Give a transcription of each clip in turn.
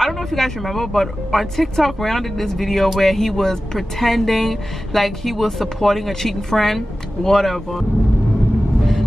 I don't know if you guys remember, but on TikTok, Rayon did this video where he was pretending like he was supporting a cheating friend, whatever.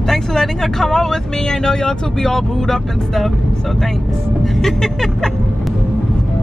Thanks for letting her come out with me. I know y'all two be all booed up and stuff, so thanks.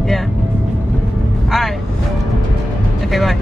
yeah. Alright. Okay, bye.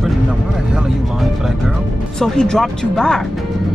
Britney, now why the hell are you lying for that girl? So he dropped you back.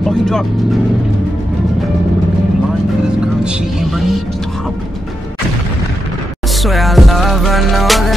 Or he dropped... You lying for this girl cheating, Britney? Stop. Swear I love her, know that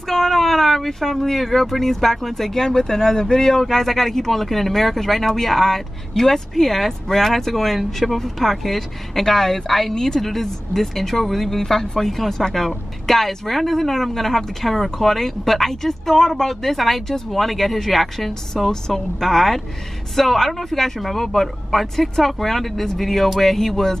family? Your girl Britney's back once again with another video. Guys, I gotta keep on looking in mirror because right now we are at USPS. Brian had to go and ship off a package. And guys, I need to do this this intro really, really fast before he comes back out. Guys, Rayon doesn't know that I'm gonna have the camera recording, but I just thought about this and I just want to get his reaction so, so bad. So I don't know if you guys remember, but on TikTok, Rayon did this video where he was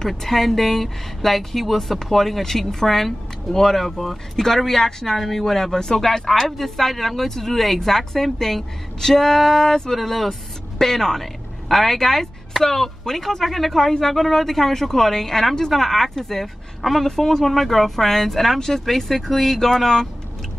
pretending like he was supporting a cheating friend whatever he got a reaction out of me whatever so guys i've decided i'm going to do the exact same thing just with a little spin on it. All right guys? So when he comes back in the car he's not going to know that the camera's recording and i'm just gonna act as if i'm on the phone with one of my girlfriends and i'm just basically gonna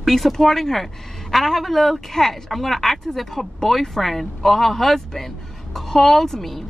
be supporting her. And i have a little catch. I'm gonna act as if her boyfriend or her husband called me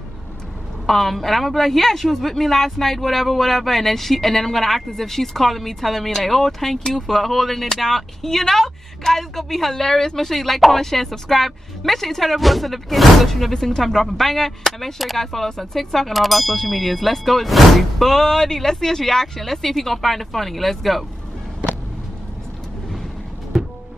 um and i'm gonna be like yeah she was with me last night whatever whatever. And then she and then i'm gonna act as if she's calling me telling me like oh thank you for holding it down. You know? Guys it's gonna be hilarious. Make sure you like comment share and subscribe. Make sure you turn on post notifications so you know every single time drop a banger. And make sure you guys follow us on tiktok and all of our social medias. Let's go it's gonna be funny. Let's see his reaction. Let's see if he gonna find it funny. Let's go.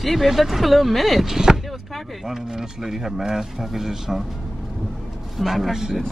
Gee babe that took a little minute. It was packaged. Why didn't this lady have mass packages, huh? My packages.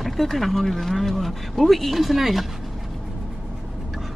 I feel kind of hungry, but I don't know what we eating tonight.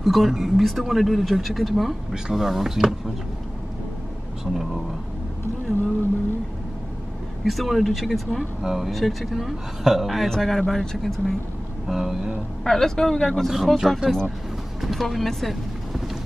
We going? You still want to do the jerk chicken tomorrow? We still got roti in the fridge. It's on logo. You still want to do chicken tomorrow? Hell yeah. Jerk chicken tomorrow? Hell All right, yeah. so I gotta buy the chicken tonight. Hell yeah. All right, let's go. We gotta go to the post office up. before we miss it.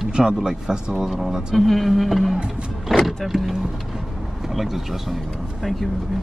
You trying to do like festivals and all that stuff. Mm-hmm, mm-hmm, mm-hmm. Definitely. I like this dress on you, bro. Thank you, baby.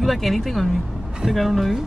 You like anything on me? Think I don't know you?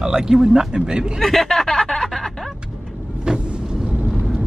I like you with nothing, baby.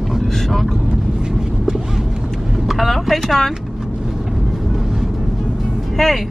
oh, this Sean. Hello? Hey, Sean. Hey.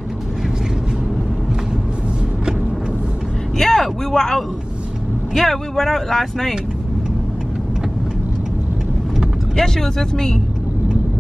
Yeah, we were out. Yeah, we went out last night. Yeah, she was with me.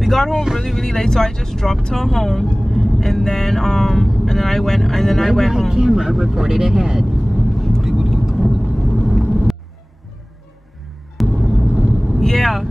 We got home really, really late, so I just dropped her home, and then um, and then I went, and then I went home. camera reported ahead. What are you, what are you doing? Yeah.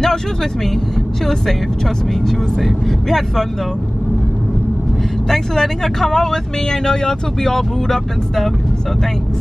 No, she was with me. She was safe. Trust me, she was safe. We had fun though. Thanks for letting her come out with me. I know y'all two be all booed up and stuff. So thanks.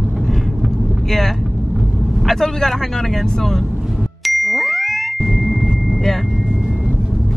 yeah. I told her we gotta hang out again soon. What Yeah.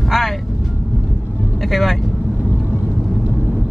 Alright. Okay, bye.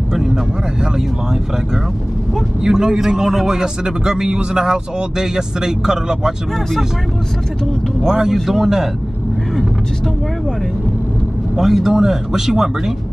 Britney, now why the hell are you lying for that girl? What? You what know you didn't go nowhere yesterday, but girl, I mean you was in the house all day yesterday, cuddled up watching Man, movies. stop worrying about stuff that don't, don't Why are you about doing that? Man, just don't worry about it. Why are you doing that? What she want, Britney?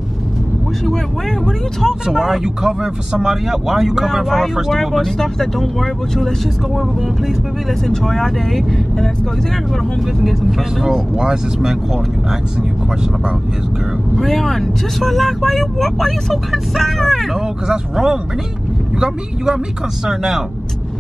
Where she went? Where? What are you talking So about? So why are you covering for somebody else? Why are you Bruh, covering for why her are you first worried about Britney? stuff that don't worry about you? Let's just go where we're going, please, baby. Let's enjoy our day and let's go. You think I can go to Home Goods and get some First of all, why is this man calling you, asking you a question about his girl? Rayon, just relax. Why you why are you so concerned? No, cause that's wrong, Britney. You got me. You got me concerned now.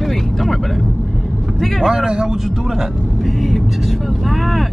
Baby, don't worry about that. I think I Why the hell would you do that? babe, just relax.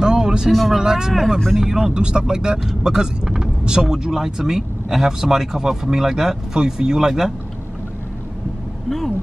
No, this ain't Just no relaxing relax. moment, Britney. You don't do stuff like that because. So would you lie to me and have somebody cover up for me like that? For you, for you like that? No,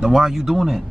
Then why are you doing it?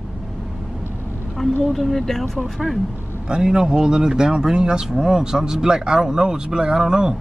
I'm holding it down for a friend. That ain't no holding it down, Britney. That's wrong. So I'm just be like, I don't know. Just be like, I don't know.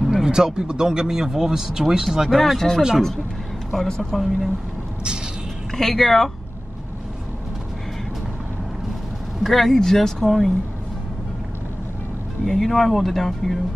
You- You tell people don't get me involved in situations like that. What's wrong relax. with you? Oh, stop calling me now. Hey, girl. Girl, he just called me. Yeah, you know I hold it down for you though.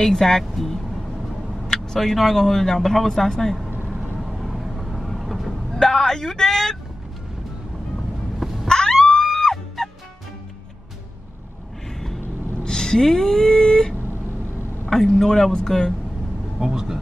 Exactly. So you know I'm gonna hold it down. But how was last night? Nah, you did. Ah! Gee. I know that was good. What was good?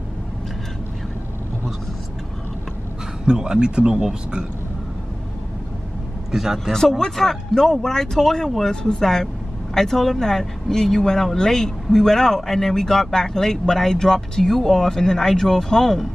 What was good? no, I need to know what was good. Cause y'all damn. So what time? No, what I told him was was that I told him that me and you went out late. We went out and then we got back late, but I dropped you off and then I drove home.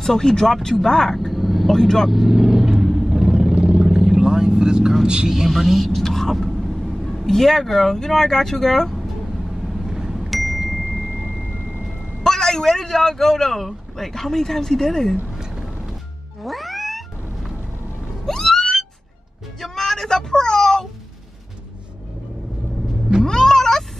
So he dropped you back, or he dropped. Are You lying for this girl cheating, Britney? Stop. Yeah, girl. You know I got you, girl. But like, where did y'all go though? Like, how many times he did it? What? What?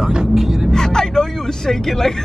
Are you, kidding me? I know you was shaking like.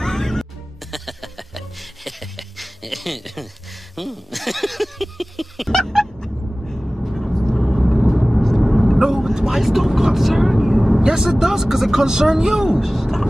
No, it's why it don't concern you. Yes, it does, cause it concern you. Stop.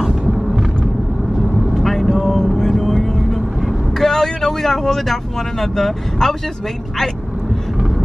I know, I know, I know, I know. Girl, you know we gotta hold it down for one another. I was just waiting. I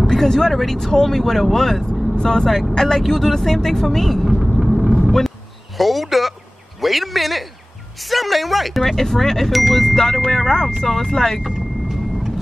because you had already told me what it was. So it's like, I like you do the same thing for me. Hold up. Wait a minute. Something ain't right. If if it was the other way around, so it's like,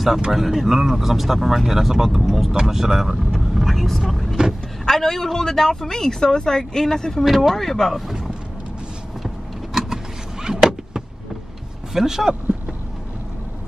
Stop right here. No, no, no, cause I'm stopping right here. That's about the most dumbest shit I ever. why are you stopping me? I know you would hold it down for me, so it's like ain't nothing for me to worry about. Finish up.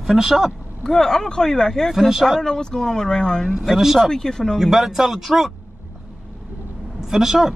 Finish up. Girl, I'm gonna call you back here because Finish I don't know what's going on with Rayon. Like Finish up. tweaking for no you reason. better tell the truth. Finish up.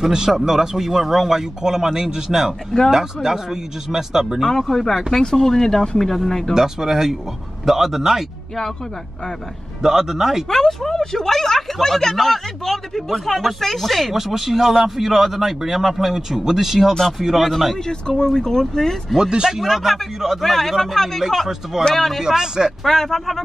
Finish up. No, that's where you went wrong Why you calling my name just now. I'll that's that's where you just messed up, Britney. I'm gonna call you back. Thanks for holding it down for me the other night, though. That's where the hell you. The other night. yeah, I'll call you back. All right, bye. The other night. Bro, what's wrong with you? Why you acting? Why you getting all involved in people's What- what's- conversation? What's, what's, what she held down for you the other night, Britney? I'm not playing with you. What did she held down for you the Yeah, other night? can night? we just go where we going, please? What did she hold down for you the other Rayon, night? You're if gonna I'm make me having late, first of all, and I'm gonna be if I'm- upset. Rayon, if I'm having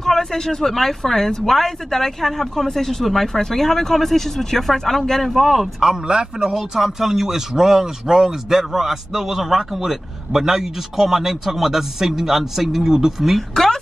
conversations with my friends, why is it that I can't have conversations with my friends? When you're having conversations with your friends, I don't get involved. I'm laughing the whole time telling you it's wrong, it's wrong, it's dead wrong. I still wasn't rocking with it. But now you just call my name talking about that's the same thing the same thing you would do for me. Girls look out for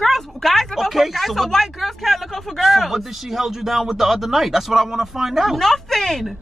girls. Guys look out Okay, for guys. so So, what- why girls can't look out for girls. So what did she held you down with the other night? That's what I want to find out. Nothing.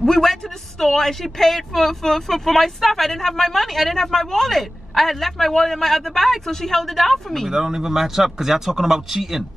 We went to the store and she paid for, for, for, for my stuff. I didn't have my money. I didn't have my wallet. I had left my wallet in my other bag, so she held it down for I me. mean, that don't even match up because y'all talking about cheating.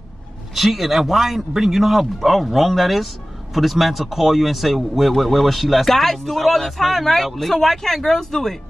Cheating. And why, Britney, you know how, how wrong that is? For this man to call you and say, where, where, where was she last? Guys do it all the time, right? So why can't girls do it?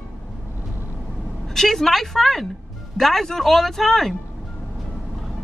She's my friend. Guys do it all the time.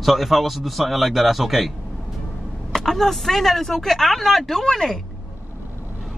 So if I was to do something like that, that's okay. I'm not saying that it's okay. I'm not doing it.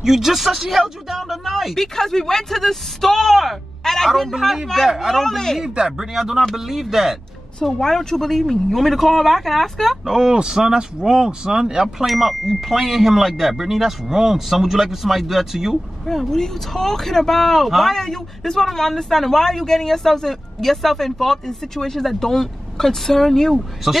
You just said she held you down tonight. Because we went to the store and I, I don't didn't have believe my that. I don't believe that, Britney. I do not believe that. So why don't you believe me? You want me to call her back and ask her? No, son, that's wrong, son. Y'all playing out. You playing him like that, Britney. That's wrong, son. Would you like if somebody do that to you? What are you talking about? Huh? Why are you? This is what I'm understanding. Why are you getting yourself yourself involved in situations that don't concern you? So This-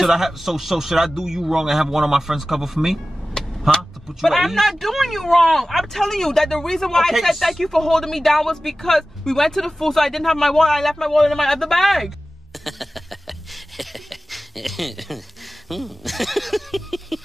should I have? So so should I do you wrong and have one of my friends cover for me? Huh? To put you But I'm ease? not doing you wrong. I'm telling you that the reason why Okay, I said thank you for holding me down was because we went to the food, so I didn't have my wallet. I left my wallet in my other bag.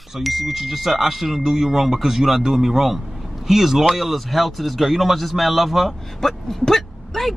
So you see what you just said? I shouldn't do you wrong because you're not doing me wrong. He is loyal as hell to this girl. You know how much this man love her? But but like,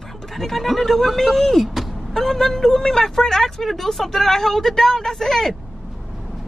bro, but that ain't got nothing to do with me. That don't have nothing to do with me. My friend asked me to do something and I hold it down. That's it.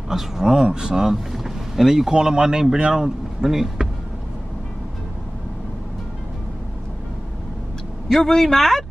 That's wrong, son. And then you calling my name, Britney. I don't, Britney. You're really mad?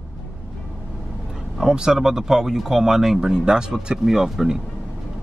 I'm upset about the part where you call my name, Britney. That's what tipped me off, Britney.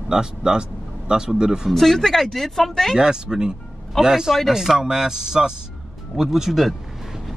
That's that's that's what did it for me. So you Britney. think I did something? Yes, Britney. Okay, yes, so I That did. sound mad sus. What what you did?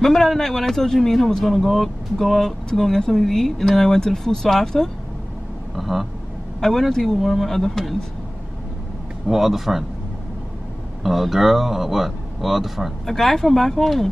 Remember that night when I told you me and him was gonna go go out to go and get something to eat, and then I went to the food store after. Uh huh. I went out to eat with one of my other friends. What other friend? A girl or what? What other friend? A guy from back home.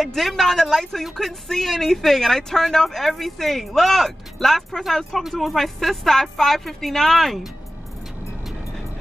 I dimmed down the light so you couldn't see anything and I turned off everything. Look, last person I was talking to was my sister at 559.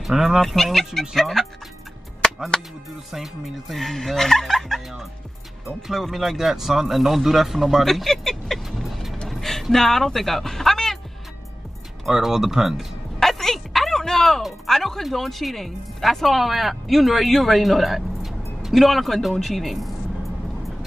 And I'm not playing with you, son. I know you would do the same for me, the same thing way on. Don't play with me like that, son, and don't do that for nobody. Nah, I don't think I. I mean, or it all depends. I think I don't know. I don't condone cheating. That's all I'm at. You know, you already know that. You don't want to condone cheating.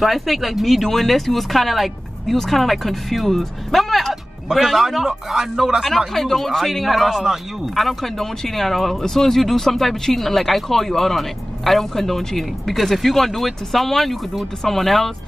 So I think like me doing this, he was kind of like he was kind of like confused. Remember my. Because I you know, I know that's I don't not you. condone cheating I know at that's all. not you. I don't condone cheating at all. As soon as you do some type of cheating, like I call you out on it. I don't condone cheating because if you're gonna do it to someone, you could do it to someone else,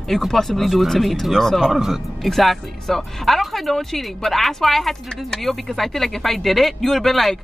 and you could possibly That's do it to me too. You're so a part of it. exactly. So I don't condone cheating, but that's why I had to do this video because I feel like if I did it, you would have been like,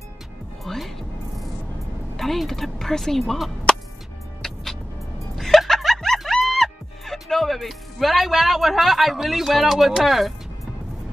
"What? That ain't the type of person you are." No, baby. When I went out with her, I I really was went so out with her.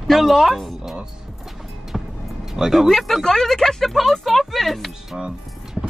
You're was lost. so lost. Like I we was- have to like, go. You have to catch the you got me post office. confused, son.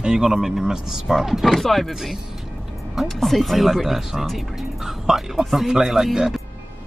And you're gonna make me miss the spot. I'm sorry, baby. Why you wanna Say play like Britney. that, son? Say Team Britney. Why you wanna Say play like that?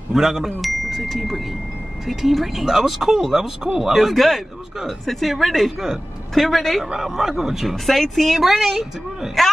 We're not gonna. No, say Team Britney. Say Team Britney. That was cool. That was cool. I It was good. It was good. Say Team It Britney. was good. Team Britney. I'm, I'm rocking with you. Say Team Britney. Team Britney. Ah!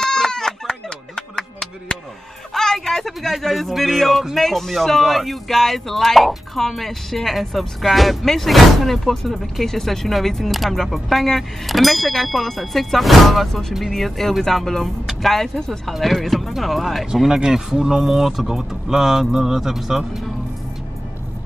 Just for this one prank though. Just for this one video though. Guys, hope you guys enjoyed This video. video, 'cause you Make caught me off sure you guys like, comment, share, and subscribe. Make sure you guys turn on post notifications so that you know every single time drop a banger. And make sure you guys follow us on TikTok and all of our social medias. It'll be down below. Guys, this was hilarious. I'm not gonna lie. So we're not getting food no more to go with the vlog, none of that type of stuff. No.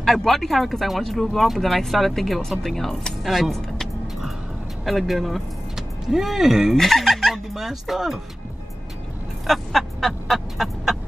I brought the camera because I wanted to do a vlog, but then I started thinking about something else. And So- I, I look good on. Yeah, you should be going to do mad stuff.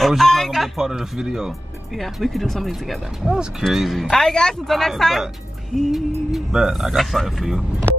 or was just not gonna be a part of the video. Yeah, we could do something together. That's crazy. Alright guys, until next Alright, time. Peace. Bet I got something for you.